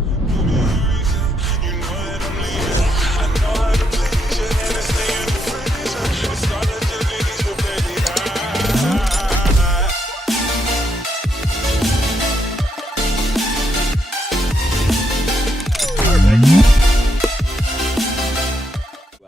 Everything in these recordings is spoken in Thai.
เ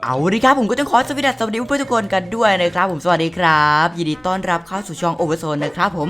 อาดีครับ ผมก็ต้องขอสวัสดีสวัสดีเพื่อนทุกคนกันด้วยนะครับ ผมสวัสดีครับ ยินดีต้อนรับเข้าสู่ช่องโอเวอร์โซนนะครับผม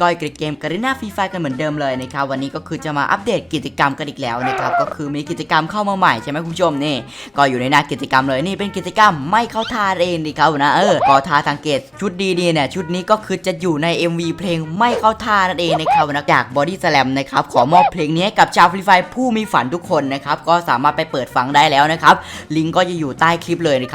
ก้อยกิเกมการิน่าฟรีไฟกันเหมือนเดิมเลยนะครับวันนี้ก็คือจะมาอัปเดตกิจกรรมกันอีกแล้วนะครับก็คือมีกิจกรรมเข้ามาใหม่ใช่ไหมคุณผู้ชมนี่ก็อยู่ในหน้ากิจกรรมเลยนี่เป็นกิจกรรมไม่เข้าท่าเองดีครับนะเออก็ท่าสังเกตชุดดีๆเนี่ยชุดนี้ก็คือจะอยู่ใน MV เพลงไม่เข้าท่านั่นเองนะครับนะจากบอดี้แสลมนะครับขอมอบเพลงนี้กับชาวฟรีไฟผู้มีฝันทุกคนนะครับก็สามารถไปเปิดฟังได้แล้วนะครับลิงก์ก็จะอยู่ใต้คลิปเลยนะค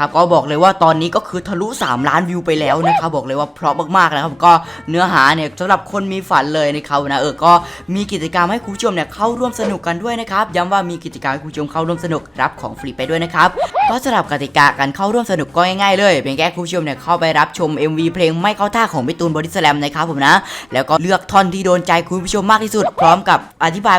รับก็บอกเลยว่าตอนนี้ก็คือทะลุ 3 ล้านวิวไปแล้วนะครับบอกเลยว่าเพราะมากๆนะครับก็เนื้อหาเนี่ยสำหรับคนมีฝันเลยนะครับนะเออก็มีกิจกรรมให้คุณผู้ชมเนี่ยเข้าร่วมสนุกกันด้วยนะครับย้ำว่ามีกิจกรรมให้คุณผู้ชมเข้าร่วมสนุกรับของฟรีไปด้วยนะครับก็สำหรับกติกาการเข้าร่วมสนุกก็ง่ายๆเลยเพียงแค่คุณผู้ชมเนี่ยเข้าไปรับชม MV เพลงไม่เข้าท่าของพี่ตูนบอดี้สแลมนะครับผมนะแล้วก็เลือกท่อนที่โดนใจคุณผู้ชมมากที่สุด พร้อมกับอธิบาย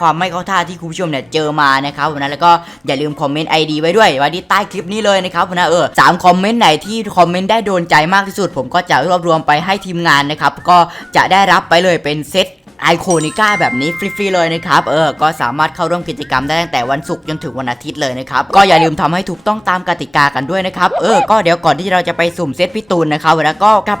ความไม่เข้าท่าที่คุณผู้ชมเนี่ยเจอมานะครับผมนะแล้วก็อย่าลืมคอมเมนต์ไอดีไว้ด้วยไว้ที่ใต้คลิปนี้เลยนะครับผมนะเออสามคอมเมนต์ไหนที่คอมเมนต์ได้โดนใจมากที่สุด ผมก็จะรวบรวมไปให้ทีมงานนะครับก็จะได้รับไปเลยเป็นเซต ไอโคนิก้าแบบนี้ฟรีๆเลยนะครับ เออ ก็สามารถเข้าร่วมกิจกรรมได้ตั้งแต่วันศุกร์จนถึงวันอาทิตย์เลยนะครับ ก็อย่าลืมทำให้ถูกต้องตามกติกากันด้วยนะครับ เออ ก็เดี๋ยวก่อนที่เราจะไปสุ่มเซตพี่ตูนนะครับแล้วก็กลับ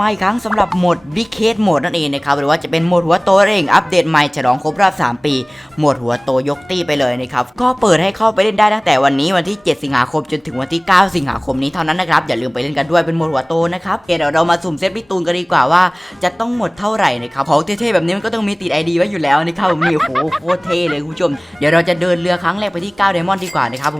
มาอีกครั้งสำหรับโหมดบิ๊กเคสโหมดนั่นเองนะครับ หรือว่าจะเป็นโหมดหัวโตเองอัปเดตใหม่ฉลองครบรอบ 3 ปี โหมดหัวโตยกตี้ไปเลยนะครับ ก็เปิดให้เข้าไปเล่นได้ตั้งแต่วันนี้วันที่ 7 สิงหาคมจนถึงวันที่ 9 สิงหาคมนี้เท่านั้นนะครับ อย่าลืมไปเล่นกันด้วยเป็นโหมดหัวโตนะครับเดี๋ยวเรามาสุ่มเซตพี่ตูนกันดีกว่าว่าจะต้องหมดเท่าไหร่นะครับของเท่ๆแบบนี้มันก็ต้องมีติดไอดีไว้อยู่แล้วนะครับผมนี่โหโคตรเท่เลยคุณผู้ชม เดี๋ยวเราจะเดินเรือครั้งแรกไปที่9ไดมอนด์ดีกว่านะครับผ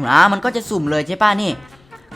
มนะมันก็จะสุ่มเลยใช่ป่ะนี่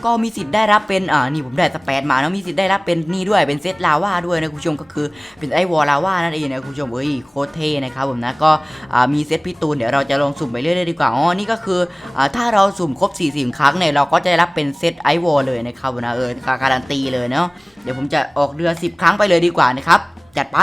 ก็มีสิทธิ์ได้รับเป็น อ่า นี่ผมได้สเปดมาแล้วมีสิทธิ์ได้รับเป็นนี่ด้วย เป็นเซตลาว่าด้วยนะคุณผู้ชม ก็คือเป็นไอวอลลาว่านั่นเองนะคุณผู้ชมเอ้ยโคตรเท่นะครับผมนะ ก็ อ่า มีเซตพิตูน เดี๋ยวเราจะลองสุ่มไปเรื่อยๆดีกว่า อ๋อ นี่ก็คือ อ่า ถ้าเราสุ่มครบ4 0ครั้งเนี่ย เราก็จะได้รับเป็นเซตไอวอลเลยนะครับผมนะ เออ การันตีเลยเนาะ เดี๋ยวผมจะออกเรือ 10 ครั้งไปเลยดีกว่านะครับ จัดไป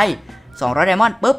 200ไดมอนด์ปุ๊บ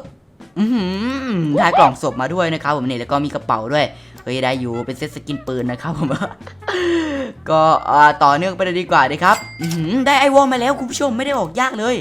ได้กล่องศพมาด้วยนะครับผมนี่แล้วก็มีกระเป๋าด้วยเฮ้ยได้อยู่เป็นเซ็ตสกินปืนนะครับผมก็ต่อเนื่องไปเลยดีกว่านะครับได้ไอวอลมาแล้วคุณผู้ชมไม่ได้ออกยากเลย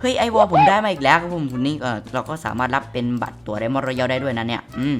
เฮ้ยไอวอลผมได้มาอีกแล้วครับผมคุณนี่เราก็สามารถรับเป็นบัตรตัวไดมอนดรอยัลได้ด้วยนะเนี่ยอืม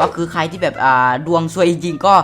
ก็คือใครที่แบบอ่าดวงซวยจริงก็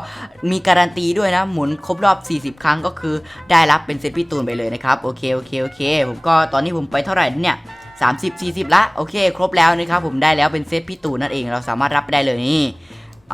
มีการันตีด้วยนะ หมุนครบรอบ 40 ครั้งก็คือได้รับเป็นเซตพี่ตูนไปเลยนะครับ โอเคโอเคโอเค ผมก็ตอนนี้ผมไปเท่าไหร่เนี่ย30 40ละโอเค ครบแล้วนะครับผมได้แล้วเป็นเซตพี่ตูนนั่นเองเราสามารถรับไปได้เลยนี่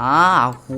อ้าวโห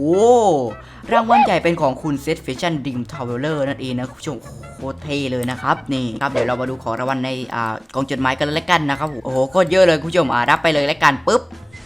รางวัลใหญ่เป็นของคุณเซตแฟชั่นดิมทาวเวลเลอร์นั่นเองนะคุณผู้ชมโคตรเท่เลยนะครับนี่ครับเดี๋ยวเรามาดูของรางวัลในอ่ากองจดหมายกันแล้วกันนะครับโอ้โหโคตรเยอะเลยคุณผู้ชมอ่ารับไปเลยแล้วกันปุ๊บ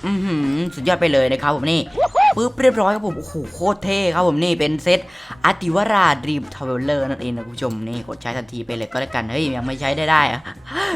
อือหือสุดยอดไปเลยนะครับผมนี่ปุ๊บเรียบร้อยครับผมโอ้โหโคตรเท่ครับผมนี่เป็นเซตอาติวราดีมทาวเวลเลอร์นั่นเองนะคุณผู้ชมนี่กดใช้ทันทีไปเลยก็แล้วกันเฮ้ยยังไม่ใช้ได้ได้อะ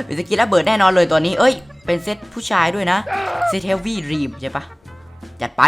เป็นสกิลระเบิดแน่นอนเลยตัวนี้เอ้ยเป็นเซตผู้ชายด้วยนะเซตเฮฟวี่รีมใช่ปะจัดไป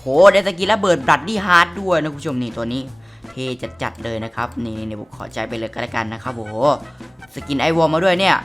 โอ้โหได้สกิลระเบิดบลัดดี้ฮาร์ดด้วยนะคุณผู้ชมนี่ตัวนี้เทจัดๆเลยนะครับนี่นี่ผมขอใจไปเลยก็แล้วกันนะครับโอ้โหสกินไอวอลมาด้วยเนี่ย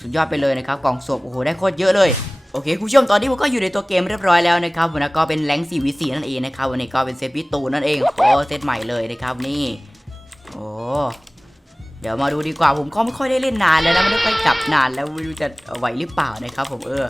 สุดยอดไปเลยนะครับกล่องศพโอ้โหได้โคตรเยอะเลยโอเคคุณผู้ชมตอนนี้ผมก็อยู่ในตัวเกมเรียบร้อยแล้วนะครับวันนี้ก็เป็นแรง4 v 4นั่นเองนะครับวันนี้ก็เป็นเซตพิตูนนั่นเองโอ้เซตใหม่เลยนะครับนี่โอ้เดี๋ยวมาดูดีกว่าผมก็ไม่ค่อยได้เล่นนานแล้วนะไม่ได้ค่อยจับนานแล้วไม่รู้จะไหวหรือเปล่านะครับผมเออ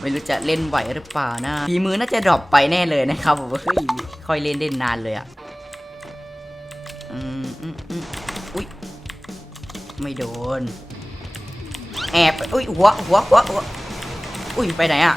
ไม่รู้จะเล่นไหวหรือเปล่านะฝีมือน่าจะดรอปไปแน่เลยนะครับผมเฮ้ยค่อยเล่นเล่นนานเลยอะอืมอืมอืมอุ้ยไม่โดน แอบอุ้ยหัวหัวหัวหัวอุ้ยไปไหนอะ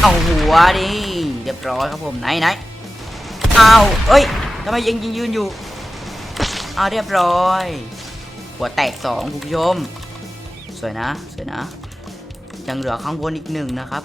เอาหัวดิเรียบร้อยครับผมไหนไหนเอาเอ้ยทำไมยังยิงยืนอยู่เอาเรียบร้อย หัวแตกสองคุณผู้ชม สวยนะ สวยนะ ยังเหลือข้างบนอีกหนึ่งนะครับ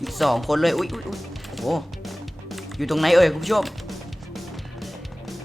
อีกสองคนเลยอุ้ยอุ้ยอุ้ยโอ้อยู่ตรงไหนเอ่ยคุณผู้ชม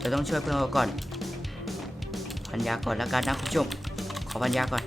จะต้องช่วยเพื่อนเราก่อน พันยาก่อนแล้วกันนะคุณผู้ชม ขอพันยาก่อน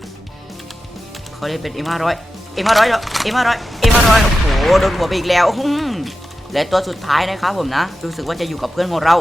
เขาเล่นเป็น M500 M500 เอ็มห้าร้อ M500 M500 โอ้โหโดนหัวไปอีกแล้วอื้อหือและตัวสุดท้ายนะครับผมนะรู้สึกว่าจะอยู่กับเพื่อนของเรา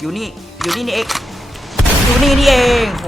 อยู่นี่อยู่นี่นี่เองอยู่นี่นี่เองโห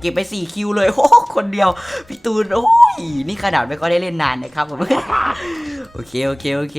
เก็บไปสี่คิวเลยโอ้คนเดียวพี่ตูนโอ้ยนี่ขนาดไม่ก็ได้เล่นนานนะครับผมโอเคโอเคโอเค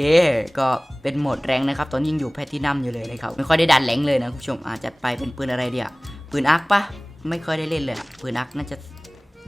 ก็เป็นโหมดแรงนะครับ ตอนนี้ยังอยู่แพทที่นัมอยู่เลยนะครับไม่ค่อยได้ดันแรงเลยนะคุณผู้ชมอาจัดไปเป็นปืนอะไรเดียวปืนอาร์คปะไม่ค่อยได้เล่นเลยปืนอาร์คน่าจะ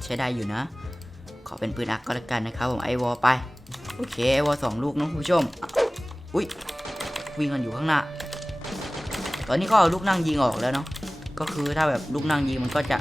ใช้ได้อยู่นะ ขอเป็นปืนอาร์คก็แล้วกันนะครับผมไอวอลไปโอเคไอวอลสองลูกนะคุณผู้ชมอุ้ยวิ่งกันอยู่ข้างหน้า ตอนนี้ก็เอาลูกนั่งยิงออกแล้วเนาะก็คือถ้าแบบลูกนั่งยิงมันก็จะ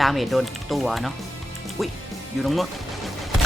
ดาเมจโดนตัวเนาะอุ้ยอยู่ตรงนู้น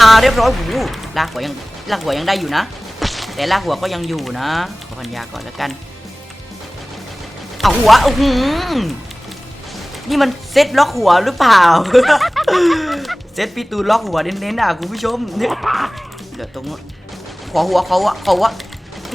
อ่าเรียบร้อยหูลากหัวยังลากหัวยังได้อยู่นะ แต่ลากหัวก็ยังอยู่นะขอพันยาก่อนแล้วกันเอาหัวอื้อนี่มันเซ็ตล็อกหัวหรือเปล่า เซ็ตพี่ตูนล็อกหัวเน้นๆอะคุณผู้ชมเนี่ยเหลือตรงนู้นขอหัวเขาอะเขาอะ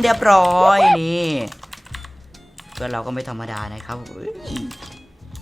เรียบร้อยนี่เพื่อนเราก็ไม่ธรรมดานะครับเฮ้ย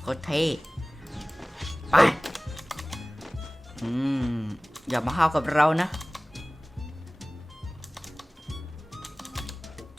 โคตรเท่ ไป อืม อย่ามาห้าวกับเรานะ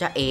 จะเอ๋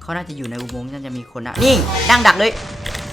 เขาน่าจะอยู่ในอุโมงค์น่าจะมีคนนะนี่นั่งดักเลย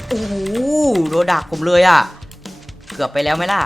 โอ้โหโดนดักผมเลยอะ เกือบไปแล้วไหมล่ะ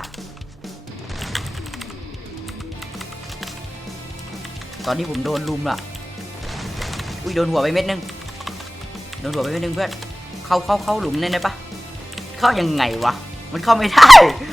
ตอนนี้ผมโดนลุมล่ะ อุ้ยโดนหัวไปเม็ดนึง โดนหัวไปเม็ดนึงเพื่อน เข้าเข้าเข้าหลุมได้ไหมปะ เข้ายังไงวะ มันเข้าไม่ได้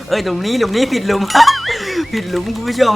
เอ้ยหลุมนี้หลุมนี้ผิดหลุม ผิดหลุมคุณผู้ชม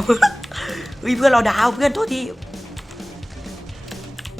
อุ้ยเพื่อนเราดาวเพื่อนโทษที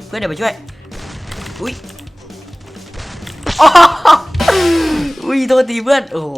เพื่อนเดี๋ยวไปช่วย อุ้ยอ๋ออุ้ยโทษทีเพื่อน โอ้โห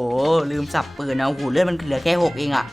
ลืมสับปืนนะโอ้โหเลือดมันเหลือแค่หกเองอะ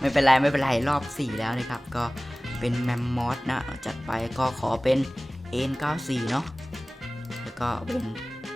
ไม่เป็นไรไม่เป็นไรรอบสี่แล้วนะครับ ก็เป็นแมมมอสนะ จัดไปก็ขอเป็นเอ็น94 เนาะแล้วก็เป็น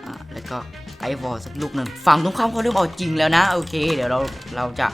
อ่าแล้วก็ ไอวอลสักลูกหนึ่งฝั่งตรงข้ามเขาเริ่มเอาจริงแล้วนะ โอเค เดี๋ยวเราเราจะ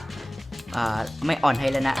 ไม่อ่อนให้แล้วนะ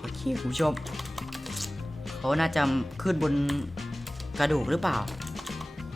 โอเคคุณผู้ชมเขาน่าจะขึ้นบนกระดูกหรือเปล่า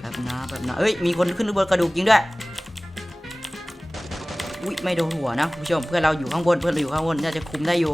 แบบนะแบบนะเอ้ยมีคนขึ้นบนกระดูกจริงด้วยอุ้ยไม่โดนหัวนะคุณผู้ชมเพื่อนเราอยู่ข้างบนเพื่อนเราอยู่ข้างบนน่าจะคุมได้อยู่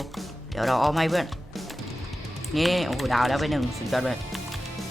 เดี๋ยวเราเอาให้เพื่อนนี่โอ้โหดาวแล้วไปหนึ่งสุดยอดเลย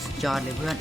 สุดยอดเลยเพื่อน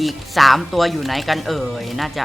อีก 3 ตัวอยู่ไหนกันเอ่ย น่าจะ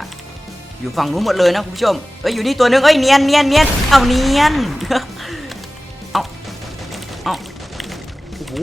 อยู่ฝั่งนู้นหมดเลยนะคุณผู้ชม เอ้ยอยู่นี่ตัวหนึง เอ้ยเนียนเนียนเนียนเอาเนียน เอาเอาโอ้โห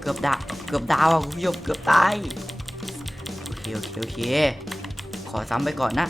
เกือบดาวเกือบดาวอะคุณผู้ชม เกือบตาย โอเคโอเคโอเค ขอซ้ำไปก่อนนะ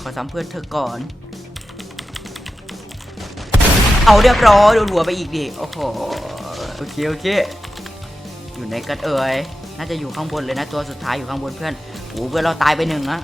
ขอซ้ำเพื่อนเธอก่อน เอาเรียบร้อยโดนหัวไปอีกดิ โอ้โห โอเคโอเค อยู่ไหนกันเอ่ย น่าจะอยู่ข้างบนเลยนะตัวสุดท้ายอยู่ข้างบนเพื่อนโอ้เพื่อนเราตายไปหนึ่งนะ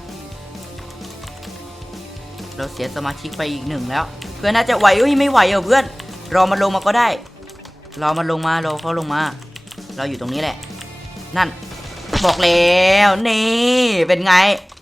เราเสียสมาชิกไปอีกหนึ่งแล้ว เพื่อนน่าจะไหวเอ้ยไม่ไหวเออเพื่อนรอมันลงมาก็ได้รอมันลงมารอเขาลงมา เราอยู่ตรงนี้แหละ นั่นบอกแล้วนี่เป็นไง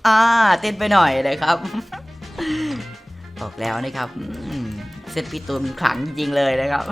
อ่าเต้นไปหน่อยเลยครับ บอกแล้วนะครับอืม เซตพี่ตูนมันขลังจริงเลยนะครับ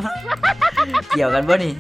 เกี่ยวกันปะนี่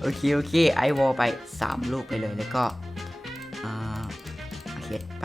โอเคโอเคไอวอลไป 3 ลูกไปเลยแล้วก็อ่าเฮ็ดไป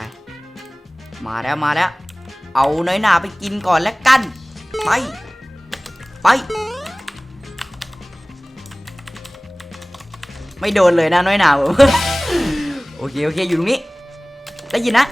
มาแล้วมาแล้ว เอาน้อยหนาไปกินก่อนแล้วกัน ไป ไป ไม่โดนเลยนะน้อยหนาผมโอเคโอเคอยู่ตรงนี้ ได้ยินนะ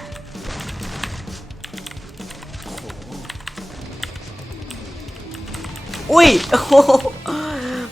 อุ้ย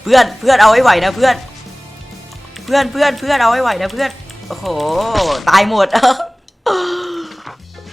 เพื่อนเพื่อนเอาไว้ไหวนะเพื่อน เพื่อนเพื่อนเพื่อนเอาไว้ไหวนะเพื่อนโอ้โหตายหมด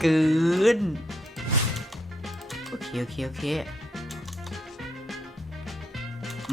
กืนโอเคโอเคโอเค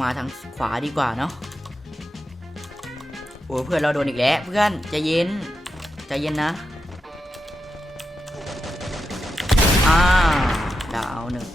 มาทางขวาดีกว่าเนาะโอ้เพื่อนเราโดนอีกแล้วเพื่อนใจเย็นใจเย็นนะ อ่า ดาวหนึ่ง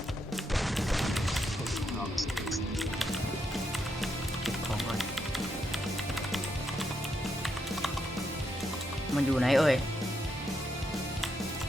มันอยู่ไหนเอ่ย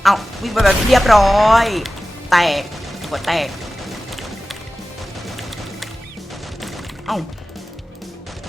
เอาวิ่งไปแบบเรียบร้อย แตกหัวแตก เอา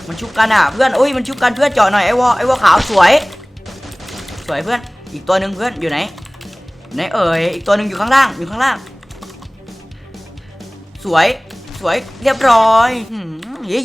มันชุบกันอะเพื่อนอุ้ยมันชุบกันเพื่อนเจาะหน่อยไอ้วอไอ้วอขาวสวย สวยเพื่อน อีกตัวหนึ่งเพื่อนอยู่ไหนไหนเอ่ยอีกตัวหนึ่งอยู่ข้างล่างอยู่ข้างล่าง สวยสวยเรียบร้อยหืม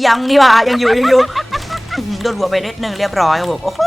ยังนี่ว่ายังอยู่ยังอยู่โดนหัวไปนิดหนึ่งเรียบร้อยครับผมโอ้โห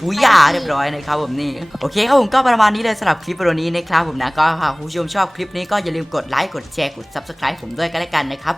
ปุยยาเรียบร้อยนะครับผมนี่โอเคครับผมก็ประมาณนี้เลยสำหรับคลิปวันนี้นะครับผมนะก็หากคุณผู้ชมชอบคลิปนี้ก็อย่าลืมกดไลค์กดแชร์กด subscribe ผมด้วยกันแล้วกันนะครับ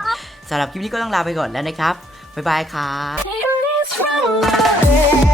สำหรับคลิปนี้ก็ต้องลาไปก่อนแล้วนะครับบ๊ายบายครับ